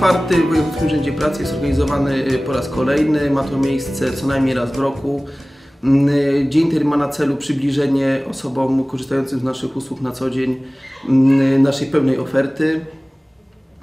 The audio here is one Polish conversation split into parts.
otwarty w Wojewódzkim Urzędzie Pracy jest organizowany y, po raz kolejny. Ma to miejsce co najmniej raz w roku. Mm, y, Dzień ten ma na celu przybliżenie osobom korzystającym z naszych usług na co dzień mm, naszej pełnej oferty.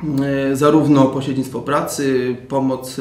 Mm, Zarówno pośrednictwo pracy, pomoc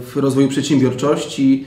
w rozwoju przedsiębiorczości,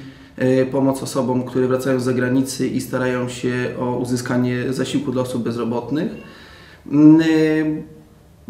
pomoc osobom, które wracają z zagranicy i starają się o uzyskanie zasiłku dla osób bezrobotnych.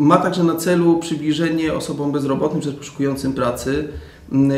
Y, Ma także na celu przybliżenie osobom bezrobotnym czy poszukującym pracy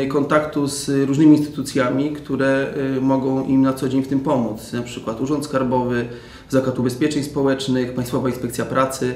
kontaktu z różnymi instytucjami, które y, mogą im na co dzień w tym pomóc, na przykład Urząd Skarbowy, Zakład Ubezpieczeń Społecznych, Państwowa Inspekcja Pracy.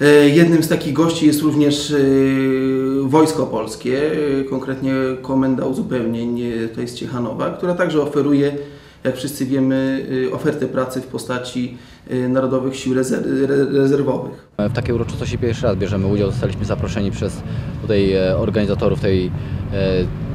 E, Jednym z takich gości jest również y, Wojsko Polskie, y, konkretnie Komenda Uzupełnień y, to jest Ciechanowa, która także oferuje, jak wszyscy wiemy, y, ofertę pracy w postaci y, Narodowych Sił Rezer- Re- Rezerwowych. W takiej uroczystości pierwszy raz bierzemy udział. Zostaliśmy zaproszeni przez tutaj e, organizatorów tej, e,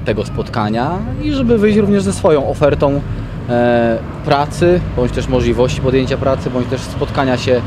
tego spotkania i żeby wyjść również ze swoją ofertą e, pracy, bądź też możliwości podjęcia pracy, bądź też spotkania się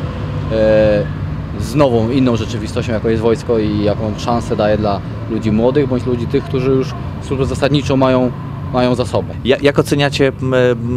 z nową, inną rzeczywistością, jaką jest wojsko i jaką szansę daje dla ludzi młodych, bądź ludzi tych, którzy już służbę zasadniczą mają, mają za sobą. Ja- Jak oceniacie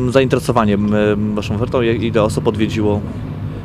zainteresowanie Waszą ofertą? Ile osób odwiedziło?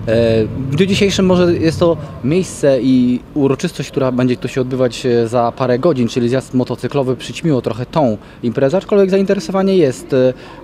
E, W dniu dzisiejszym może jest to miejsce i uroczystość, która będzie tu się odbywać e, za parę godzin, czyli zjazd motocyklowy przyćmiło trochę tą imprezę, aczkolwiek zainteresowanie jest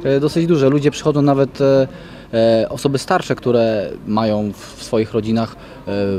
e, dosyć duże. Ludzie przychodzą nawet osoby starsze, które mają w swoich rodzinach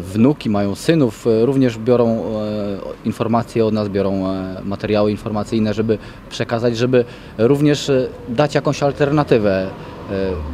wnuki, mają synów, e, również biorą e, informacje od nas, biorą e, materiały informacyjne, żeby przekazać, żeby również e, dać jakąś alternatywę e,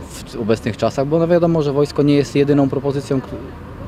w obecnych czasach, bo no wiadomo, że wojsko nie jest jedyną propozycją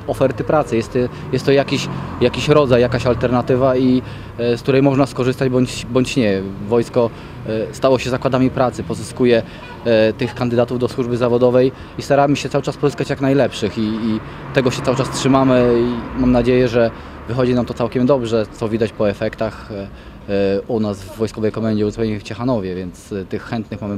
oferty pracy. Jest, jest to jakiś, jakiś rodzaj, jakaś alternatywa i e, z której można skorzystać bądź, bądź nie. Wojsko e, stało się zakładami pracy, pozyskuje e, tych kandydatów do służby zawodowej i staramy się cały czas pozyskać jak najlepszych i, i tego się cały czas trzymamy i mam nadzieję, że wychodzi nam to całkiem dobrze, co widać po efektach e, e, u nas w Wojskowej Komendzie Uzupełnień w Ciechanowie, więc e, tych chętnych mamy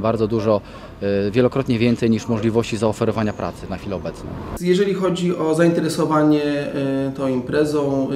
bardzo dużo, wielokrotnie więcej niż możliwości zaoferowania pracy na chwilę obecną. Jeżeli chodzi o zainteresowanie tą imprezą,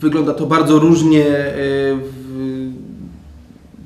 wygląda to bardzo różnie,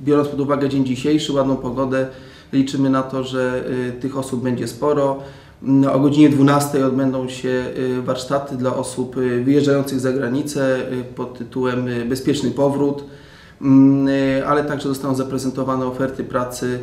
biorąc pod uwagę dzień dzisiejszy, ładną pogodę, liczymy na to, że tych osób będzie sporo. Mm, O godzinie 12 odbędą się e, warsztaty dla osób e, wyjeżdżających za granicę e, pod tytułem Bezpieczny Powrót. Mm, ale także zostaną zaprezentowane oferty pracy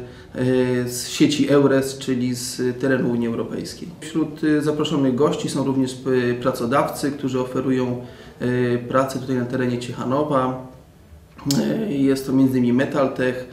z sieci EURES, czyli z terenu Unii Europejskiej. Wśród zaproszonych gości są również pracodawcy, którzy oferują pracę tutaj na terenie Ciechanowa. Jest to m.in. Metaltech,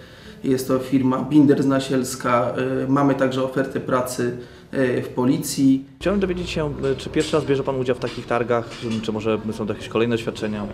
jest to firma Binders Nasielska. E, Mamy także ofertę pracy e, w policji. Chciałem dowiedzieć się, m, czy pierwszy raz bierze Pan udział w takich targach, czy może są to jakieś kolejne doświadczenia?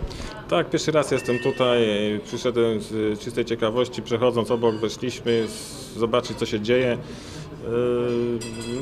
Tak, pierwszy raz jestem tutaj. Przyszedłem z czystej ciekawości, przechodząc obok, weszliśmy z- zobaczyć, co się dzieje.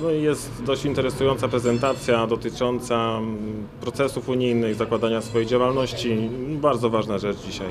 No i jest dość interesująca prezentacja dotycząca mm, procesów unijnych, zakładania swojej działalności. Bardzo ważna rzecz dzisiaj.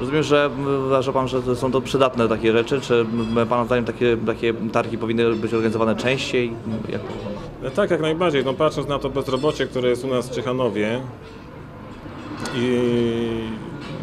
Rozumiem, że uważa Pan, że są to przydatne takie rzeczy, czy Pana zdaniem takie, takie targi powinny być organizowane częściej? Jak? E, Tak, jak najbardziej. No, patrząc na to bezrobocie, które jest u nas w Ciechanowie, i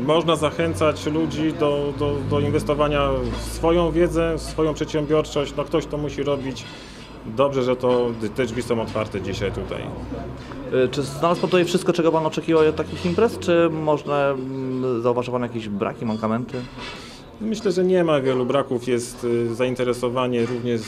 można zachęcać ludzi do, do, do inwestowania w swoją wiedzę, w swoją przedsiębiorczość. No, ktoś to musi robić. Dobrze, że to, te drzwi są otwarte dzisiaj tutaj. Y, Czy znalazł Pan tutaj wszystko, czego Pan oczekiwał od takich imprez, czy można m, zauważył Pan jakieś braki, mankamenty? Myślę, że nie ma wielu braków. Jest y, zainteresowanie również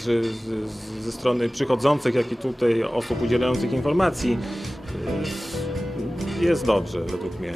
ze strony przychodzących, jak i tutaj osób udzielających informacji. Y, Jest dobrze według mnie.